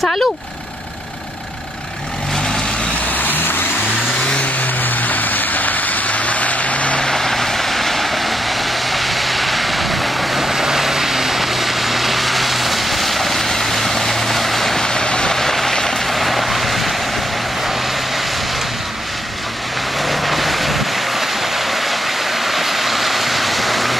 चालू?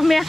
mẹ.